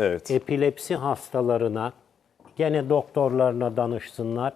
Evet. Epilepsi hastalarına gene doktorlarına danışsınlar.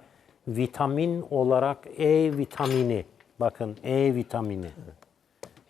Vitamin olarak E vitamini. Bakın E vitamini.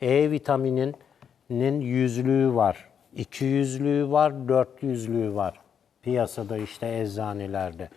E vitamininin yüzlüğü var. iki yüzlüğü var, dört yüzlüğü var. Piyasada işte eczanelerde.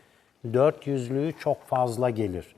Dört yüzlüğü çok fazla gelir.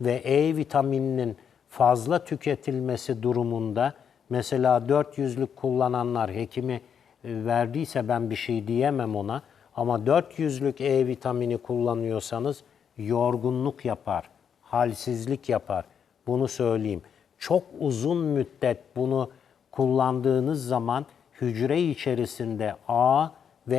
Ve E vitamininin fazla tüketilmesi durumunda mesela dört yüzlük kullananlar hekimi verdiyse ben bir şey diyemem ona. Ama dört yüzlük E vitamini kullanıyorsanız yorgunluk yapar, halsizlik yapar. Bunu söyleyeyim. Çok uzun müddet bunu kullandığınız zaman hücre içerisinde A ve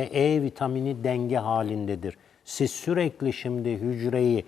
E vitamini denge halindedir. Siz sürekli şimdi hücreyi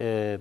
e,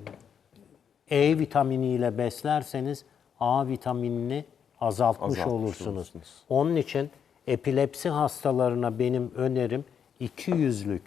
E vitaminiyle beslerseniz A vitaminini azaltmış, Azaltmış olursunuz. olursunuz. Onun için epilepsi hastalarına benim önerim 200'lük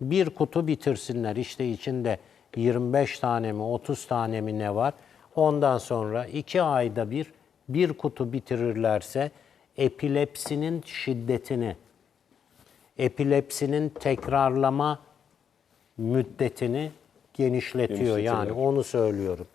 bir kutu bitirsinler. İşte içinde 25 tane mi 30 tane mi ne var. Ondan sonra 2 ayda bir bir kutu bitirirlerse epilepsinin şiddetini, epilepsinin tekrarlama müddetini genişletiyor. Yani onu söylüyorum.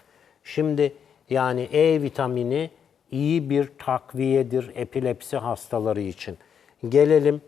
Şimdi yani E vitamini iyi bir takviyedir epilepsi hastaları için. Gelelim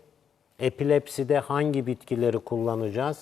epilepside hangi bitkileri kullanacağız?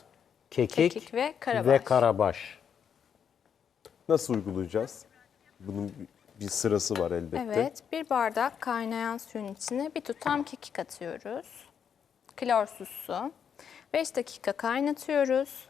Kekik, Kekik ve karabaş. ve karabaş. Nasıl uygulayacağız? Bunun bir sırası var elbette. Evet, bir bardak kaynayan suyun içine bir tutam kekik atıyoruz. Klorsuz su. 5 dakika kaynatıyoruz.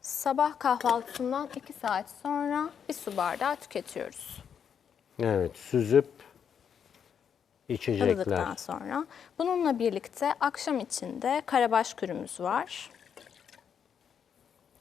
Sabah kahvaltısından 2 saat sonra bir su bardağı tüketiyoruz. Evet, süzüp içecekler. Arıdıktan sonra. Bununla birlikte akşam içinde karabaş kürümüz var.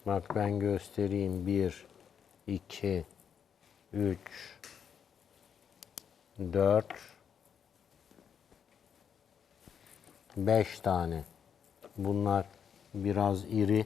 Bak ben göstereyim. 1, 2, 3, 4, 5 tane. Bunlar biraz iri.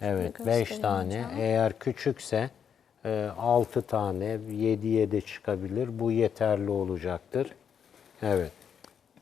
Evet Bir 5 göstereyim tane. Eğer küçükse 6 tane, 7'ye de çıkabilir. Bu yeterli olacaktır. Evet.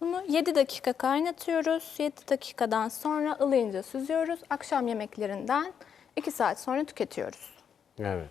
Bunu 7 dakika kaynatıyoruz. 7 dakikadan sonra ılıyınca süzüyoruz. Akşam yemeklerinden 2 saat sonra tüketiyoruz. Evet.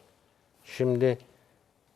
Şimdi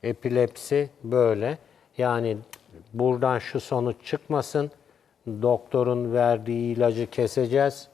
epilepsi böyle. Yani buradan şu sonuç çıkmasın. Doktorun verdiği ilacı keseceğiz.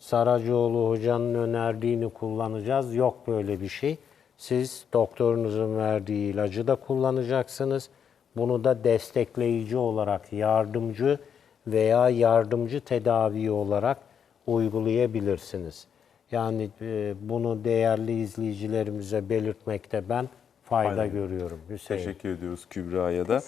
Saracıoğlu hocanın önerdiğini kullanacağız. Yok böyle bir şey. Siz doktorunuzun verdiği ilacı da kullanacaksınız. Bunu da destekleyici olarak yardımcı veya yardımcı tedavi olarak uygulayabilirsiniz. Yani e, bunu değerli izleyicilerimize belirtmekte ben fayda görüyorum Hüseyin. Teşekkür ediyoruz Kübra'ya da.